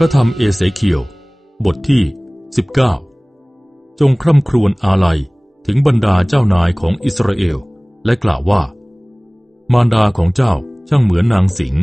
ระธรรมเอเสเคียว บทที่ 19 จงคร่ำครวญอาลัยถึงบรรดาเจ้านายของอิสราเอล และกล่าวว่า มารดาของเจ้าช่างเหมือนนางสิง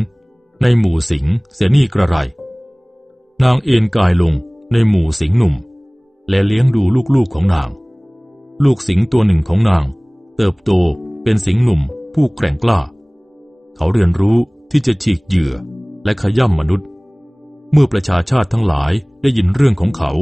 ในหมู่สิงเสนีกระไร นางเอ็นกายลงในหมู่สิงหนุ่ม และเลี้ยงดูลูกๆของนาง ลูกสิงตัวหนึ่งของนาง เติบโตเป็นสิงห์หนุ่มผู้แกร่งกล้า เขาเรียนรู้ที่จะฉีกเหยื่อและขย่ำมนุษย์ เมื่อประชาชาติทั้งหลายได้ยินเรื่องของเขา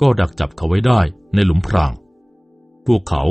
ก็ดักจับเขาไว้ได้ในหลุมพราง พวกเขา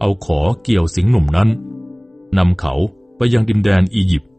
เอาขอเกี่ยวสิงหนุ่มนั้นนำเขาไปยังดินแดนอียิปต์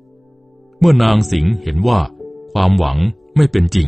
เมื่อนางสิงเห็นว่า ความหวังไม่เป็นจริง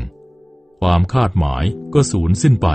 ความคาดหมายก็สูญสิ้นไป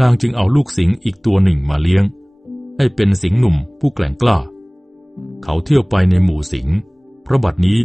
นางจึงเอาลูกสิงอีกตัวหนึ่งมาเลี้ยง ให้เป็นสิงหนุ่มผู้แกร่งกล้า เขาเที่ยวไปในหมู่สิงเพราะบัดนี้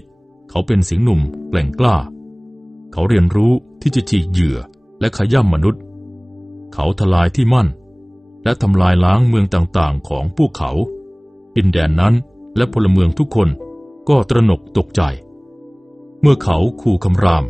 เขาเป็นสิงหนุ่มแกร่งกล้า เขาเรียนรู้ที่จะฉีกเหยื่อและขย่ำมนุษย์ เขาทลายที่มั่น และทำลายล้างเมืองต่างๆ ของพวกเขาดินแดนนั้นและพลเมืองทุกคนก็ตระหนกตกใจ เมื่อเขาขู่คำราม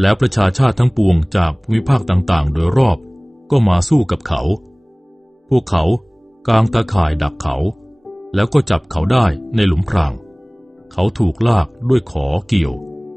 แล้วประชาชาติทั้งปวงจากภูมิภาคต่างๆ โดยรอบก็มาสู้กับเขา พวกเขากางตาข่ายดักเขา แล้วก็จับเขาได้ในหลุมพราง เขาถูกลากด้วยขอเกี่ยว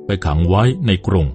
ไปขังไว้ในกรง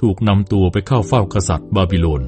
ถูกนำตัวไปเข้าเฝ้ากษัตริย์บาบิโลน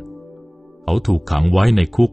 เขาถูกขังไว้ในคุก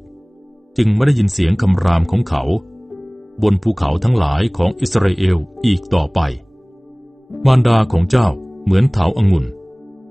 จึงไม่ได้ยินเสียงคำรามของเขา บนภูเขาทั้งหลายของอิสราเอลอีกต่อไป มารดาของเจ้าเหมือนเถาองุ่น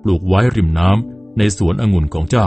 ปลูกไว้ริมน้ำในสวนองุ่นของเจ้า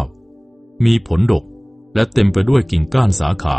มีผลดกและเต็มไปด้วยกิ่งก้านสาขา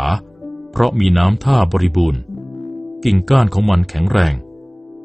เพราะมีน้ำท่าบริบูรณ์ กิ่งก้านของมันแข็งแรง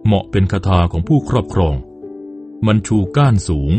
เหมาะเป็นคาถาของผู้ครอบครอง มันชูก้านสูง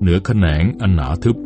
เหนือแขนงอันหนาทึบ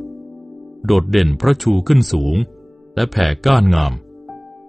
โดดเด่นพระชูขึ้นสูง และแผ่ก้านงาม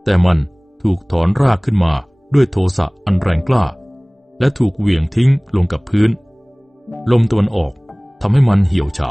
แต่มันถูกถอนรากขึ้นมาด้วยโทสะอันแรงกล้า และถูกเหวี่ยงทิ้งลงกับพื้น ลมตะวันออกทำให้มันเหี่ยวเฉา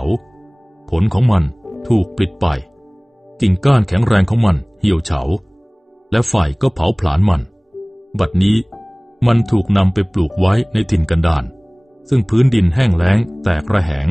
ผลของมันถูกปลิดไป กิ่งก้านแข็งแรงของมันเหี่ยวเฉา และไฟก็เผาผลาญมัน บัดนี้มันถูกนำไปปลูกไว้ในถิ่นกันดาร ซึ่งพื้นดินแห้งแล้งแตกระแหง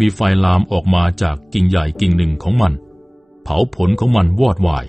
มีไฟลามออกมาจากกิ่งใหญ่กิ่งหนึ่งของมัน เผาผลของมันวอดวาย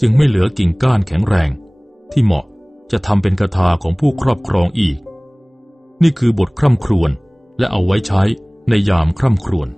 จึงไม่เหลือกิ่งก้านแข็งแรง ที่เหมาะจะทำเป็นกระทาของผู้ครอบครองอีก นี่คือบทคร่ำครวญและเอาไว้ใช้ในยามคร่ำครวญ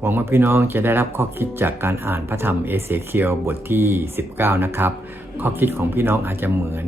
หวังว่าพี่น้องจะได้รับข้อคิดจากการอ่านพระธรรมเอเสเคียวบทที่ 19 นะครับ ข้อคิดของพี่น้องอาจจะเหมือน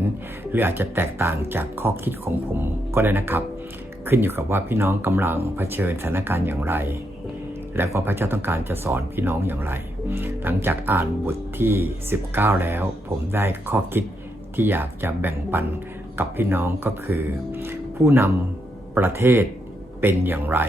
หรืออาจจะแตกต่างจากข้อคิดของผมก็ได้นะครับ ขึ้นอยู่กับว่าพี่น้องกำลังเผชิญสถานการณ์อย่างไร แล้วก็พระเจ้าต้องการจะสอนพี่น้องอย่างไร หลังจากอ่านบทที่ 19 แล้ว ผมได้ข้อคิดที่อยากจะแบ่งปันกับพี่น้องก็คือ ผู้นำประเทศเป็นอย่างไร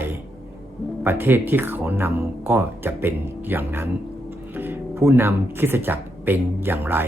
ประเทศที่เขานำก็จะเป็นอย่างนั้น ผู้นำคิสจักรเป็นอย่างไร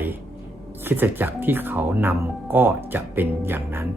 คิสจักรที่เขานำก็จะเป็นอย่างนั้น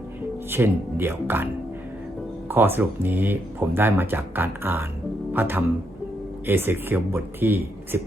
เช่นเดียวกัน ข้อสรุปนี้ผมได้มาจากการอ่านพระธรรมเอเสเคียวบทที่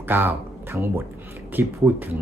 19 ทั้งหมดที่พูดถึง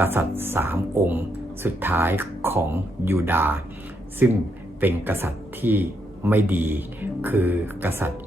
กษัตริย์สามองค์ สุดท้ายของยูดาห์ซึ่งเป็นกษัตริย์ที่ไม่ดี คือกษัตริย์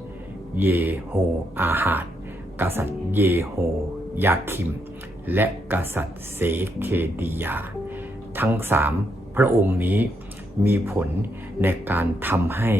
เยโฮอาหาด กษัตริย์เยโฮยาคิม และกษัตริย์เซเคดียา ทั้งสามพระองค์นี้มีผลในการทำให้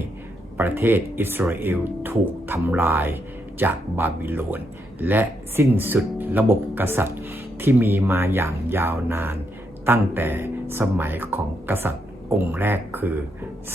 ประเทศอิสราเอลถูกทำลายจากบาบิโลน และสิ้นสุดระบบกษัตริย์ที่มีมาอย่างยาวนาน ตั้งแต่สมัยของกษัตริย์องค์แรกคือ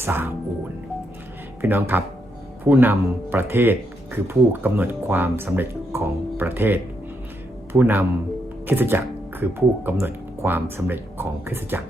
ซาอูล พี่น้องครับ ผู้นำประเทศคือผู้กำหนดความสำเร็จของประเทศ ผู้นำคริสตจักรคือผู้กำหนดความสำเร็จของคริสตจักร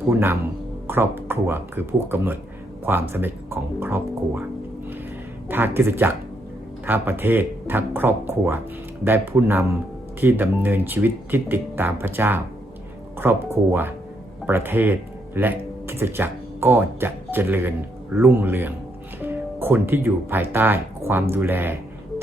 ผู้นำครอบครัวคือผู้กำหนด ความสำเร็จของครอบครัว ถ้าคิสจักร ถ้าประเทศ ถ้าครอบครัว ได้ผู้นำที่ดำเนินชีวิตที่ติดตามพระเจ้า ครอบครัว ประเทศ และคิสจักรก็จะเจริญรุ่งเรือง คนที่อยู่ภายใต้ความดูแล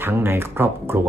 ทั้งในครอบครัว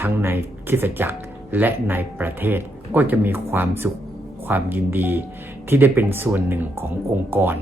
ทั้งในคิสจักรและในประเทศก็จะมีความสุขความยินดี ที่ได้เป็นส่วนหนึ่งขององค์กร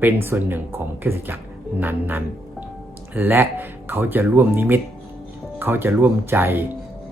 เป็นส่วนหนึ่งของคริสตจักรนั้นๆ และเขาจะร่วมนิมิต เขาจะร่วมใจ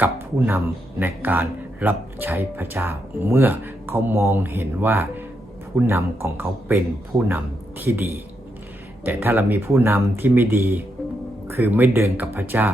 กับผู้นำในการรับใช้พระเจ้า เมื่อเขามองเห็นว่าผู้นำของเขาเป็นผู้นำที่ดี แต่ถ้าเรามีผู้นำที่ไม่ดี คือไม่เดินกับพระเจ้า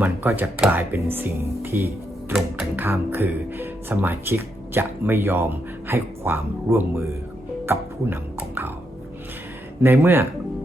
มันก็จะกลายเป็นสิ่งที่ตรงกันข้ามคือ สมาชิกจะไม่ยอมให้ความร่วมมือกับผู้นำของเขา ในเมื่อ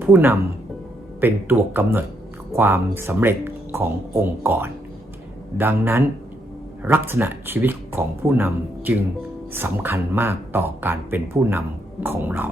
ผู้นำเป็นตัวกำหนดความสำเร็จขององค์กร ดังนั้นลักษณะชีวิตของผู้นำจึงสำคัญมากต่อการเป็นผู้นำของเรา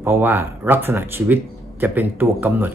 เพราะว่าลักษณะชีวิตจะเป็นตัวกำหนด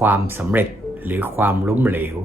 ความสำเร็จหรือความล้มเหลว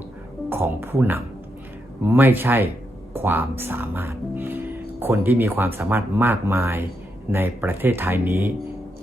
ของผู้นำไม่ใช่ความสามารถ คนที่มีความสามารถมากมายในประเทศไทยนี้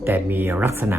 แต่มีลักษณะ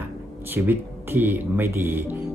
ชีวิตที่ไม่ดี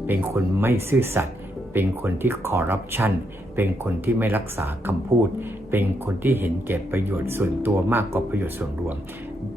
เป็นคนไม่ซื่อสัตย์เป็นคนที่คอร์รัปชันเป็นคนที่ไม่รักษาคำพูด เป็นคนที่เห็นแก่ประโยชน์ส่วนตัวมากกว่าประโยชน์ส่วนรวม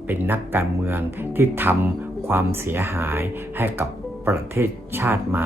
เป็นนักการเมืองที่ทำความเสียหายให้กับประเทศชาติมา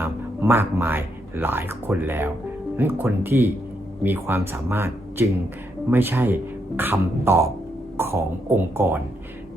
มากมายหลายคนแล้วนั้นคนที่มีความสามารถจึงไม่ใช่คำตอบขององค์กร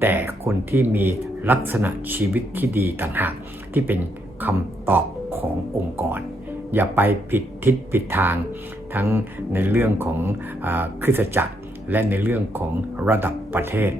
แต่คนที่มีลักษณะชีวิตที่ดีต่างหากที่เป็นคำตอบขององค์กร อย่าไปผิดทิศผิดทาง ทั้งในเรื่องของอาคริสตจักร และในเรื่องของระดับประเทศ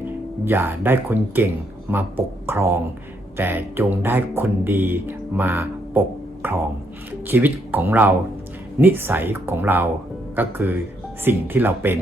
อย่าได้คนเก่งมาปกครอง แต่จงได้คนดีมาปกครอง ชีวิตของเรา นิสัยของเราก็คือสิ่งที่เราเป็น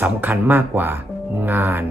สำคัญมากกว่างาน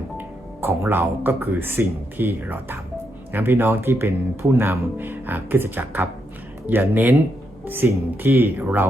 ของเราก็คือสิ่งที่เราทำงั้นพี่น้องที่เป็นผู้นำคริสตจักรครับ อย่าเน้นสิ่งที่เรา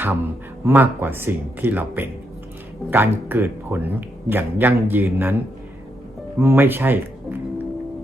ทำมากกว่าสิ่งที่เราเป็น การเกิดผลอย่างยั่งยืนนั้น ไม่ใช่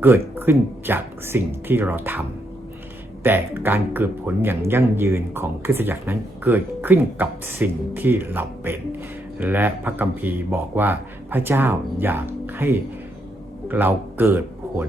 เกิดขึ้นจากสิ่งที่เราทำแต่การเกิดผลอย่างยั่งยืนของคริสตจักรนั้นเกิดขึ้นกับสิ่งที่เราเป็น และพระกัมภีร์บอกว่าพระเจ้าอยากให้เราเกิดผล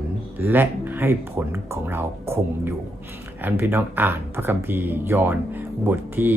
และให้ผลของเราคงอยู่ อันพี่น้องอ่านพระคัมภีร์ยอห์นบทที่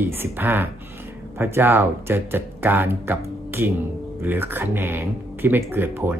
15 พระเจ้าจะจัดการกับกิ่งหรือแขนงที่ไม่เกิดผล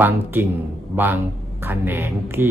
บางกิ่งบางแขนงที่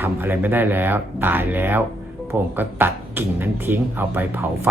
ทำอะไรไม่ได้แล้วตายแล้วพระองค์ก็ตัดกิ่งนั้นทิ้งเอาไปเผาไฟ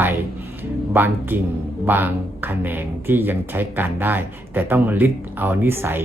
บางกิ่งบางแขนงที่ยังใช้การได้ แต่ต้องลิดเอานิสัย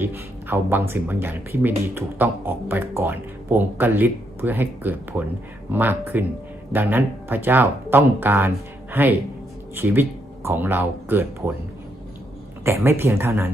เอาบางสิ่งบางอย่างที่ไม่ดีถูกต้องออกไปก่อนพระองค์ก็ลิดเพื่อให้เกิดผลมากขึ้น ดังนั้นพระเจ้าต้องการให้ชีวิตของเราเกิดผล แต่ไม่เพียงเท่านั้น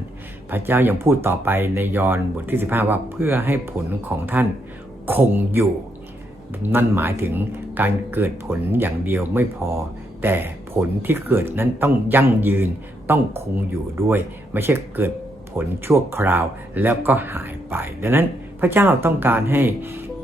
พระเจ้ายังพูดต่อไปในยอห์นบทที่ 15 ว่าเพื่อให้ผลของท่านคงอยู่ นั่นหมายถึงการเกิดผลอย่างเดียวไม่พอ แต่ ผลที่เกิดนั้นต้องยั่งยืนต้องคงอยู่ด้วย ไม่ใช่เกิดผลชั่วคราวแล้วก็หายไป ดังนั้นพระเจ้าต้องการให้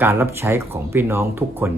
การรับใช้ของพี่น้องทุกคน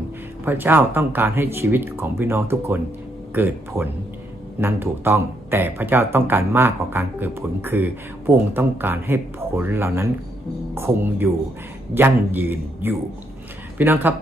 พระเจ้าต้องการให้ชีวิตของพี่น้องทุกคนเกิดผลนั้นถูกต้อง แต่พระเจ้าต้องการมากกว่าการเกิดผลคือพระองค์ต้องการให้ผลเหล่านั้นคงอยู่ยั่งยืนอยู่ พี่น้องครับ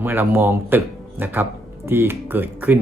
เมื่อเรามองตึกนะครับ ที่เกิดขึ้น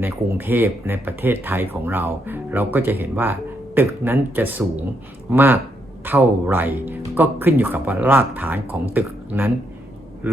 ในกรุงเทพในประเทศไทยของเรา เราก็จะเห็นว่าตึกนั้นจะสูงมากเท่าไหร่ ก็ขึ้นอยู่กับว่ารากฐานของตึกนั้น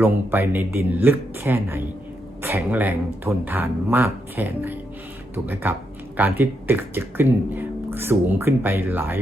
ลงไปในดินลึกแค่ไหน แข็งแรงทนทานมากแค่ไหนถูกไหมครับ การที่ตึกจะขึ้นสูงขึ้นไปหลาย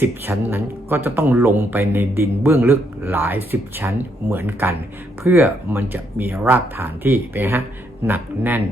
สิบชั้นนั้นก็จะต้องลงไปในดินเบื้องลึกหลายสิบชั้นเหมือนกัน เพื่อมันจะมีรากฐานที่เป็นฮะหนักแน่น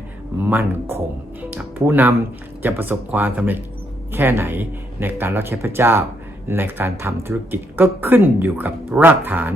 มั่นคง ผู้นำจะประสบความสำเร็จแค่ไหนในการรับใช้พระเจ้า ในการทำธุรกิจก็ขึ้นอยู่กับรากฐาน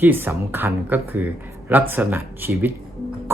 ที่สำคัญก็คือลักษณะชีวิต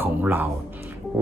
ของเรา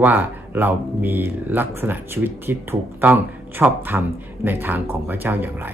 ว่าเรามีลักษณะชีวิตที่ถูกต้องชอบธรรมในทางของพระเจ้าอย่างไร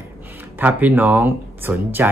ถ้าพี่น้องสนใจ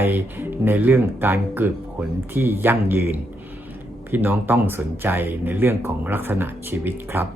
ในเรื่องการเกิดผลที่ยั่งยืน พี่น้องต้องสนใจในเรื่องของลักษณะชีวิตครับ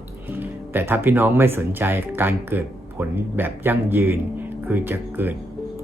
แต่ถ้าพี่น้องไม่สนใจการเกิดผลแบบยั่งยืน คือจะเกิด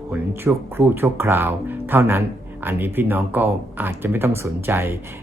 ผลชั่วครู่ชั่วคราว เท่านั้นอันนี้พี่น้องก็อาจจะไม่ต้องสนใจ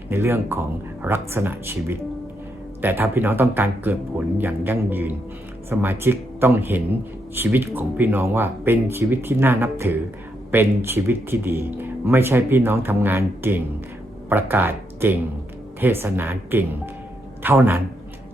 ในเรื่องของลักษณะชีวิต แต่ถ้าพี่น้องต้องการเกิดผลอย่างยั่งยืน สมาชิกต้องเห็นชีวิตของพี่น้องว่าเป็นชีวิตที่น่านับถือ เป็นชีวิตที่ดี ไม่ใช่พี่น้องทำงานเก่ง ประกาศเก่ง เทศนาเก่ง เท่านั้น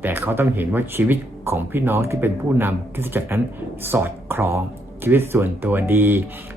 แต่เขาต้องเห็นว่าชีวิตของพี่น้องที่เป็นผู้นำคริสตจักรนั้นสอดคล้อง ชีวิตส่วนตัวดี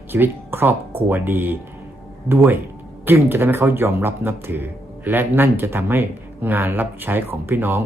ชีวิตครอบครัวดี ด้วยจึงจะทำให้เขายอมรับนับถือ และนั่นจะทำให้งานรับใช้ของพี่น้อง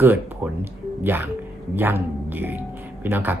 เกิดผลอย่างยั่ง ยืนพี่น้องครับ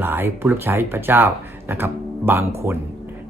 หลายผู้รับใช้พระเจ้านะครับบางคน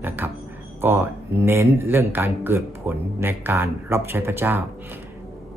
นะครับ ก็เน้นเรื่องการเกิดผลในการรับใช้พระเจ้า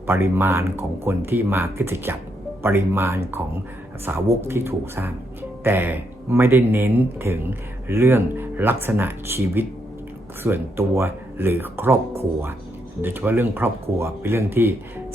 ปริมาณของคนที่มาคริสตจักรปริมาณของสาวกที่ถูกสร้าง แต่ไม่ได้เน้นถึงเรื่องลักษณะชีวิตส่วนตัวหรือครอบครัว โดยเฉพาะเรื่องครอบครัวเป็นเรื่องที่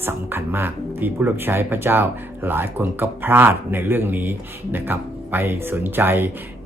สำคัญมาก ที่ผู้รับใช้พระเจ้าหลายคนก็พลาดในเรื่องนี้นะครับ ไปสนใจ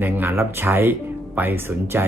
ในงานรับใช้ ไปสนใจ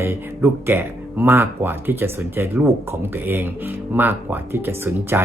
ลูกแกะมากกว่าที่จะสนใจลูกของตัวเอง มากกว่าที่จะสนใจ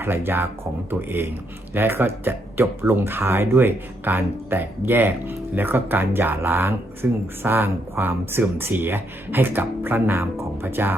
ภรรยาของตัวเอง และก็จะจบลงท้ายด้วยการแตกแยก แล้วก็การหย่าร้างซึ่งสร้างความเสื่อมเสียให้กับพระนามของพระเจ้า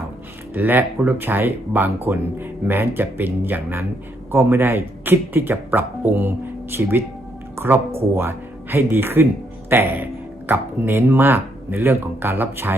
และผู้รับใช้บางคนแม้จะเป็นอย่างนั้น ก็ไม่ได้คิดที่จะปรับปรุงชีวิตครอบครัวให้ดีขึ้น แต่กับเน้นมากในเรื่องของการรับใช้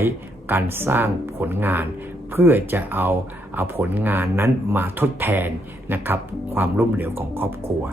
การสร้างผลงาน เพื่อจะเอาเอาผลงานนั้นมาทดแทนนะครับ ความล้มเหลวของครอบครัว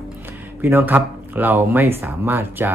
พี่น้องครับเราไม่สามารถจะ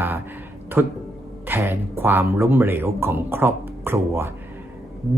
ทดแทนความล้มเหลวของครอบครัว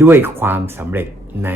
ด้วยความสำเร็จ ใน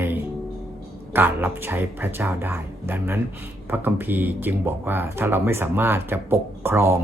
การรับใช้พระเจ้าได้ ดังนั้นพระคัมภีร์จึงบอกว่าถ้าเราไม่สามารถจะปกครอง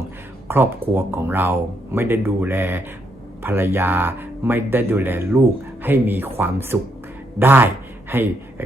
ครอบครัวของเรา ไม่ได้ดูแลภรรยา ไม่ได้ดูแลลูกให้มีความสุขได้ให้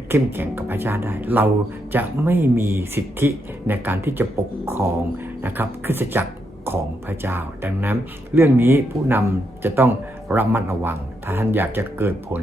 เข้มแข็งกับพระเจ้าได้ เราจะไม่มีสิทธิในการที่จะปกครองนะครับคริสตจักรของพระเจ้า ดังนั้น เรื่องนี้ผู้นำจะต้องระมัดระวัง ถ้าท่านอยากจะเกิดผล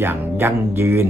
อย่างยั่งยืน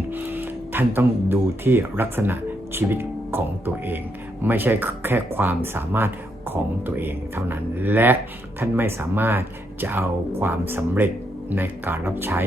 ท่านต้องดูที่ลักษณะชีวิตของตัวเอง ไม่ใช่แค่ความสามารถของตัวเองเท่านั้น และท่านไม่สามารถจะเอาความสำเร็จในการรับใช้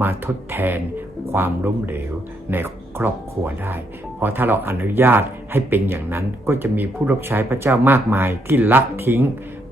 มาทดแทนความล้มเหลวในครอบครัวได้ เพราะถ้าเราอนุญาตให้เป็นอย่างนั้นก็จะมีผู้รับใช้พระเจ้ามากมายที่ละทิ้ง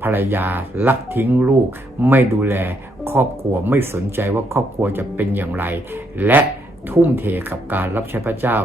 ภรรยาละทิ้งลูก ไม่ดูแล ครอบครัวไม่สนใจว่าครอบครัวจะเป็นอย่างไร และทุ่มเทกับการรับใช้พระเจ้า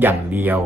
อย่างเดียว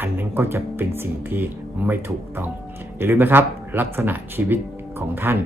อันนั้นก็จะเป็นสิ่งที่ไม่ถูกต้อง อย่าลืมนะครับ ลักษณะชีวิตของท่าน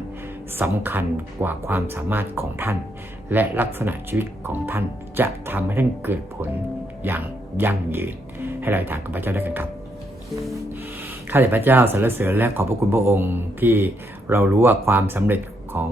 สำคัญกว่าความสามารถของท่าน และลักษณะชีวิตของท่านจะทำให้ท่านเกิดผลอย่างยั่งยืน ให้เราถามกับพระเจ้าด้วยกันครับข้าแต่พระเจ้าสรรเสริญและขอบพระคุณพระองค์ที่เรารู้ว่าความสำเร็จของ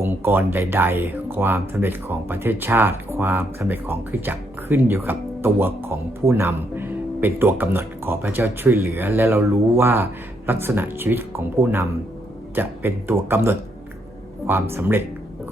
องค์กรใด ๆ ความสำเร็จของประเทศชาติ ความสำเร็จของขึ้นจักรขึ้นอยู่กับตัวของผู้นำเป็นตัวกำหนดขอพระเจ้าช่วยเหลือ และเรารู้ว่าลักษณะชีวิตของผู้นำจะเป็นตัวกำหนดความสำเร็จ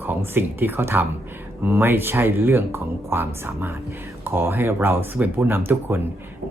ของสิ่งที่เขาทำไม่ใช่เรื่องของความสามารถ ขอให้เราซึ่งเป็นผู้นำทุกคน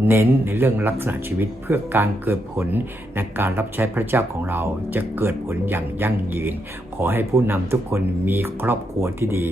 เน้นในเรื่องลักษณะชีวิตเพื่อการเกิดผลในการรับใช้พระเจ้าของเราจะเกิดผลอย่างยั่งยืน ขอให้ผู้นำทุกคนมีครอบครัวที่ดี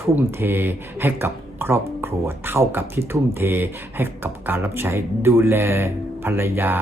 ทุ่มเทให้กับครอบครัวเท่ากับที่ทุ่มเทให้กับการรับใช้ดูแลภรรยา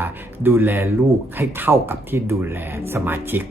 ดูแลลูกให้เท่ากับที่ดูแลสมาชิก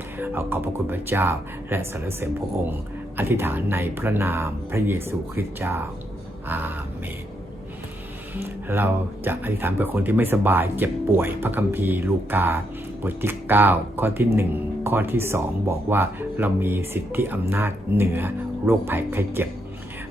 ขอบพระคุณพระเจ้า และสรรเสริญพระองค์ อธิษฐานในพระนามพระเยซูคริสต์เจ้าอาเมน เราจะอธิษฐานเพื่อคนที่ไม่สบายเจ็บป่วย พระคัมภีร์ลูกาบทที่ 9 ข้อที่ 1 ข้อที่ 2 บอกว่าเรามีสิทธิอำนาจเหนือโรคภัยไข้เจ็บ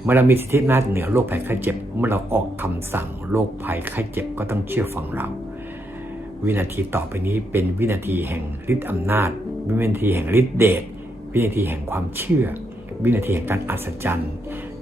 เมื่อเรามีสิทธิอำนาจเหนือโรคภัยไข้เจ็บ เมื่อเราออกคำสั่งโรคภัยไข้เจ็บก็ต้องเชื่อฟังเรา วินาทีต่อไปนี้เป็นวินาทีแห่งฤทธิอำนาจ วินาทีแห่งฤทธิเดช วินาทีแห่งความเชื่อ วินาทีแห่งการอัศจรรย์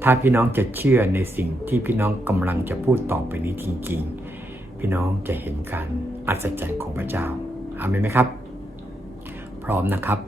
ถ้าพี่น้องจะเชื่อในสิ่งที่พี่น้องกำลังจะพูดต่อไปนี้จริงๆ พี่น้องจะเห็นการอัศจรรย์ของพระเจ้าอาเมนไหมครับ พร้อมนะครับ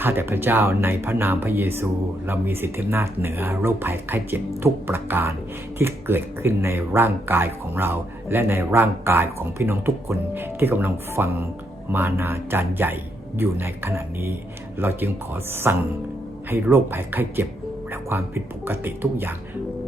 ข้าแต่พระเจ้าในพระนามพระเยซู เรามีสิทธิอำนาจเหนือโรคภัยไข้เจ็บทุกประการที่เกิดขึ้นในร่างกายของเรา และในร่างกายของพี่น้องทุกคนที่กำลังฟังมานาจารย์ใหญ่อยู่ในขณะนี้ เราจึงขอสั่งให้โรคภัยไข้เจ็บ ความผิดปกติทุกอย่าง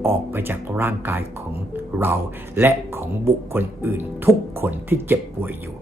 ออกไปจากร่างกายของเราและของบุคคลอื่นทุกคนที่เจ็บป่วยอยู่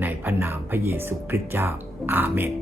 ในพระนามพระเยซูคริสต์เจ้า อาเมน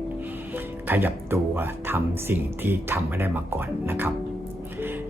ขยับตัวทำสิ่งที่ทำไม่ได้มาก่อนนะครับ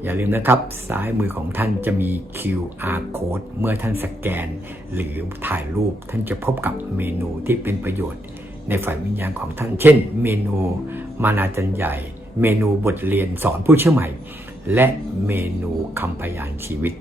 อย่าลืมนะครับ ซ้ายมือของท่านจะมี QR code เมื่อท่านสแกน หรือถ่ายรูปท่านจะพบกับเมนูที่เป็นประโยชน์ ในฝ่ายวิญญาณของท่าน เช่น เมนู มานาจันใหญ่ เมนูบทเรียนสอนผู้เชื่อใหม่ และเมนูคำพยานชีวิต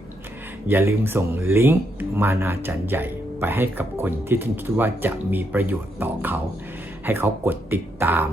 อย่าลืมส่งลิงก์มานาจันใหญ่ไปให้กับคนที่ท่านคิดว่าจะมีประโยชน์ต่อเขา ให้เขากดติดตาม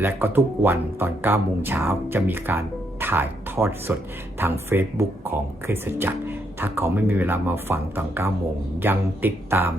และก็ทุกวันตอน9โมงเช้าจะมีการถ่ายทอดสดทาง Facebook ของคริสจักร ถ้าเขาไม่มีเวลามาฟังตอน9โมง ยังติดตาม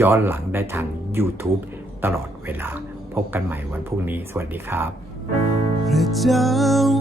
ย้อนหลังได้ทาง YouTube ตลอดเวลา พบกันใหม่วันพรุ่งนี้ สวัสดีครับ เจ้า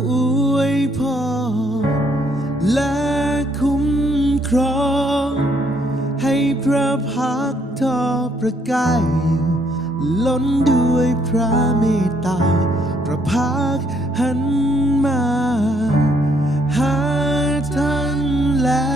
อวยพรและคุ้มครอง ให้พระพักทอประกายอยู่ล้นด้วยพระเมตตา พระพักหันมา หาท่านและ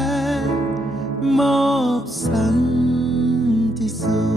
มอบสันติสุข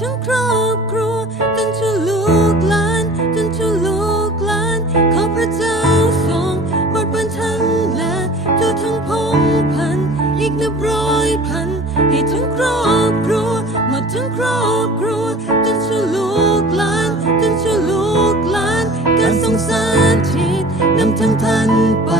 ทั้งครอบครัวจนชั่วลูกหลานจนชั่วลูกหลานข้าพระเจ้าทรงโปรดบันทันและทั่วทั้งพงพัน อีกนับร้อยพัน ให้ทั้งครอบครัวหมดทั้งครอบครัวจนชั่วลูกหลานจนชั่วลูกหลาน การทรงสาธิตนำทั้งท่านไป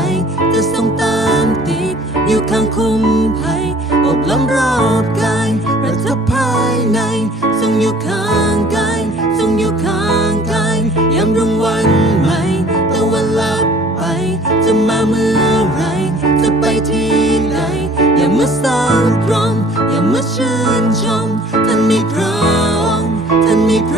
จะทรงตามติดอยู่ข้างคุ้ม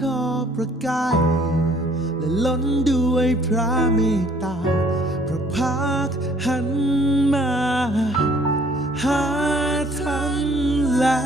ทอประกายและล้นด้วยพระเมตตา พระพักหันมา หาท่านและ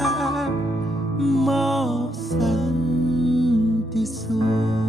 มอบสันติสุข